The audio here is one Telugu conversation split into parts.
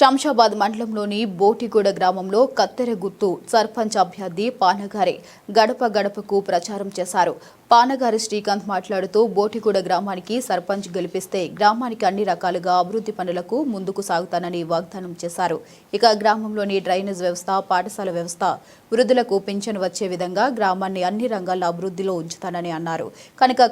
శంషాబాద్ మండలంలోని బోటిగూడ గ్రామంలో కత్తెర గుర్తు సర్పంచ్ అభ్యర్థి పానగారి గడప గడపకు ప్రచారం చేశారు. పానగారి శ్రీకాంత్ మాట్లాడుతూ బోటిగూడ గ్రామానికి సర్పంచ్ గెలిపిస్తే గ్రామానికి అన్ని రకాలుగా అభివృద్ధి పనులకు ముందుకు సాగుతానని వాగ్దానం చేశారు. ఇక గ్రామంలోని డ్రైనేజ్ వ్యవస్థ పాఠశాల వ్యవస్థ వృద్ధులకు పింఛను వచ్చే విధంగా గ్రామాన్ని అన్ని రంగాల అభివృద్ధిలో ఉంచుతానని అన్నారు. కనుక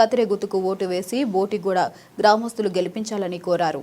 కత్తెర గుర్తుకు ఓటు వేసి బోటిగూడ గ్రామస్తులు గెలిపించాలని కోరారు.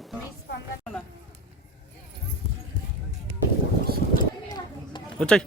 వచ్చాయి.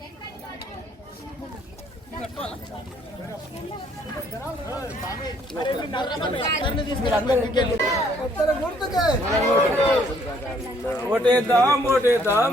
ఓటేద్దాం ఓటేద్దాం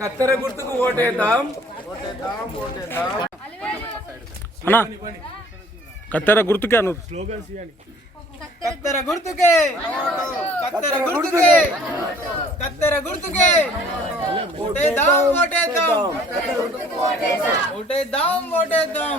కత్తెర గుర్తుకు ఓటేద్దాం. అన్నా కత్తెర గుర్తుకే అను కత్తెర గుర్తుకే కత్తెర గుర్తుకే కత్తెర గుర్తుకే ఓటేద్దాం ఓటేద్దాం ఓటేద్దాం ఓటేద్దాం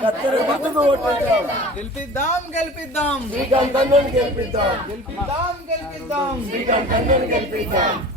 గెలిపిద్దాం గెలిపిద్దాం గెలిపిద్దాం గెలిపిద్దాం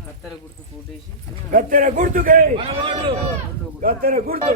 గత్తెర గుర్తుకే గత్తెర గుర్తు ఓకేనా కత్తెర గుర్తు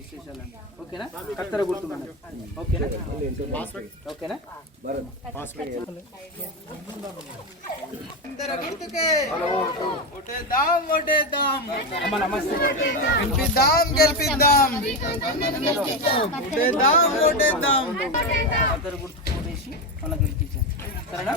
ఓకేనా ఓకేనా? కత్తెర గుర్తుకే ఓకేనా? ఓకేనా? గెలిపిద్దాం గెలిపిద్దాం ఓటేద్దాం ఓటేద్దాం కత్తెర గుర్తు ఓటేసి మళ్ళీ గెలిపించాం సరేనా?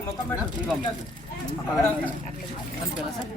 అంతేనా సార్?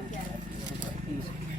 గుర్తు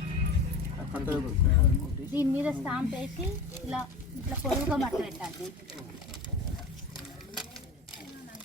దీని మీద స్టాంప్ వేసి ఇలా ఇట్లా పొడవుగా మట్ట పెట్టాలి.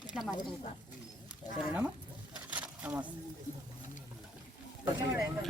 ఇట్లా మరుగుగా సరేనమ్మా? నమస్తే.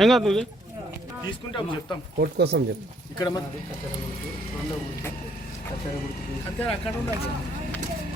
ఏం కాదు నువ్వు కోర్టు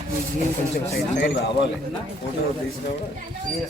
కొంచెం సైడ్ సైడ్ కావాలి ఫోటో నువ్వు- ఏ.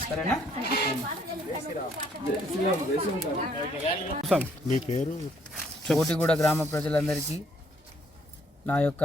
సరేనా మీ పేరు కోటిగూడ గ్రామ ప్రజలందరికీ నా యొక్క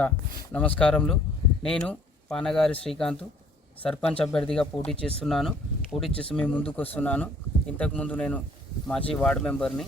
నమస్కారములు. నేను పానగారి శ్రీకాంత్ సర్పంచ్ అభ్యర్థిగా పోటీ చేస్తున్నాను. పోటీ చేసి మేము ముందుకు వస్తున్నాను. ఇంతకుముందు నేను మాజీ వార్డు మెంబర్ని.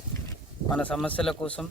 మన సమస్యల కోసం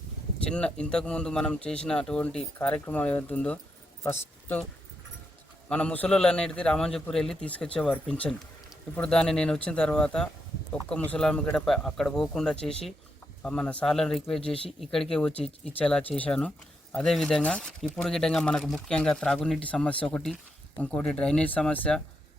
చిన్న ఇంతకుముందు మనం చేసిన అటువంటి కార్యక్రమం ఏదైతుందో ఫస్ట్ మన ముసలోళ్ళు అనేది రామంజపూర్ వెళ్ళి తీసుకొచ్చేవారు పింఛన్. ఇప్పుడు దాన్ని నేను వచ్చిన తర్వాత ఒక్క ముసలామె గడప అక్కడ పోకుండా చేసి మన సార్లను రిక్వెస్ట్ చేసి ఇక్కడికే వచ్చి ఇచ్చేలా చేశాను. అదేవిధంగా ఇప్పుడు గిడ్డంగా మనకు ముఖ్యంగా త్రాగునీటి సమస్య ఒకటి ఇంకోటి డ్రైనేజ్ సమస్య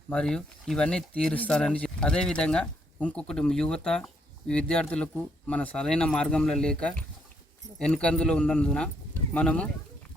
మరియు ఇవన్నీ తీరుస్తానని అదేవిధంగా ఇంకొకటి యువత విద్యార్థులకు మన సరైన మార్గంలో లేక వెనుకందులో ఉన్నందున మనము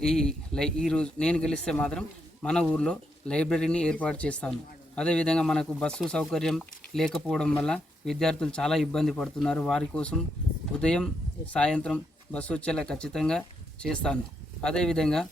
ఈ లై ఈరోజు నేను గెలిస్తే మాత్రం మన ఊర్లో లైబ్రరీని ఏర్పాటు చేస్తాను. అదేవిధంగా మనకు బస్సు సౌకర్యం లేకపోవడం వల్ల విద్యార్థులు చాలా ఇబ్బంది పడుతున్నారు. వారి కోసం ఉదయం సాయంత్రం బస్సు వచ్చేలా ఖచ్చితంగా చేస్తాను. అదేవిధంగా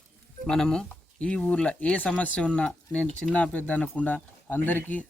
మనము ఈ ఊర్లో ఏ సమస్య ఉన్నా నేను చిన్న పెద్ద అనకుండా అందరికీ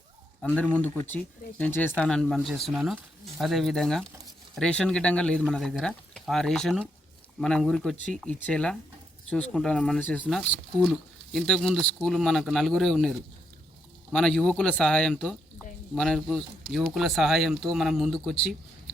అందరి ముందుకు వచ్చి నేను చేస్తానని మనం చేస్తున్నాను అదేవిధంగా రేషన్ గిట్టంగా లేదు మన దగ్గర. ఆ రేషను మన ఊరికి వచ్చి ఇచ్చేలా చూసుకుంటాను మనం చేసిన స్కూలు. ఇంతకుముందు స్కూలు మనకు నలుగురే ఉన్నారు. మన యువకుల సహాయంతో మనకు యువకుల సహాయంతో మనం ముందుకొచ్చి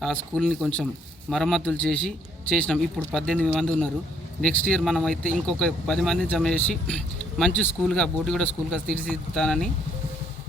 ఆ స్కూల్ని కొంచెం మరమ్మతులు చేసి చేసినాం. ఇప్పుడు పద్దెనిమిది మంది ఉన్నారు. నెక్స్ట్ ఇయర్ మనం అయితే ఇంకొక పది మందిని జమ చేసి మంచి స్కూల్గా బోటిగూడ స్కూల్గా తీర్చిదిద్దుతానని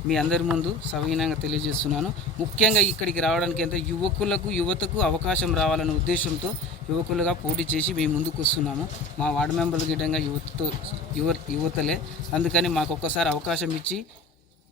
మీ అందరి ముందు సవినయంగా తెలియజేస్తున్నాను. ముఖ్యంగా ఇక్కడికి రావడానికి ఎంత యువకులకు యువతకు అవకాశం రావాలనే ఉద్దేశంతో యువకులుగా పోటీ చేసి మేము ముందుకు వస్తున్నాము. మా వార్డు మెంబర్ల గిట్టంగా యువతతో యువ యువతలే. అందుకని మాకు ఒక్కసారి అవకాశం ఇచ్చి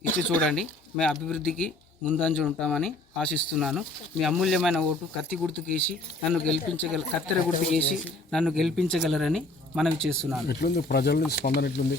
ఇచ్చి చూడండి. మేము అభివృద్ధికి ముందంజు ఉంటామని ఆశిస్తున్నాను. మీ అమూల్యమైన ఓటు కత్తి గుర్తుకేసి నన్ను గెలిపించగల కత్తెర గుర్తుకేసి నన్ను గెలిపించగలరని మనవి చేస్తున్నాను. ఎట్లుంది? ప్రజల నుంచి స్పందన ఎట్లుంది?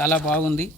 చాలా బాగుంది.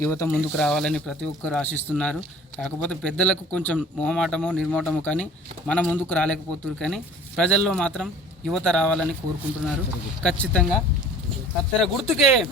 యువత ముందుకు రావాలని ప్రతి ఒక్కరు ఆశిస్తున్నారు. కాకపోతే పెద్దలకు కొంచెం మొహమాటమో నిర్మోటమో కానీ మన ముందుకు రాలేకపోతున్నారు కానీ ప్రజల్లో మాత్రం యువత రావాలని కోరుకుంటున్నారు. ఖచ్చితంగా. కత్తెర గుర్తుకే.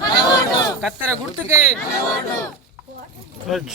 కత్తెర గుర్తుకే.